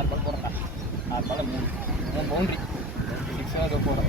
ஆறு பால் போடுறேன் ஆறு பால் மூணு மூணு பவுண்ட்ரி சிக்ஸாக அதை போடுறேன்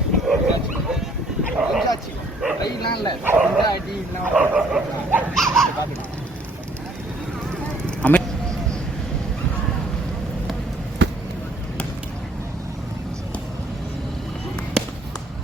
கொஞ்சாச்சு ட்ரைலாம் இல்லை. அடி இல்லை. பார்த்துக்கலாம் அமை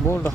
போல்டா.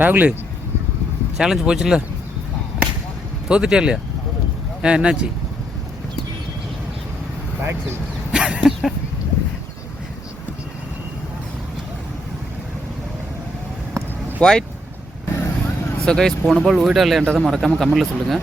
ராகுல் சேலஞ்ச் போச்சுல்ல? தோத்துட்டியா இல்லையா? ஏன் என்னாச்சு? ஒயிட் ஸோ கைஸ் போன பால் ஓய்டா இல்லைன்றதை மறக்காமல் கமெண்டில் சொல்லுங்கள்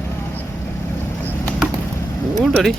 ஓல்டடி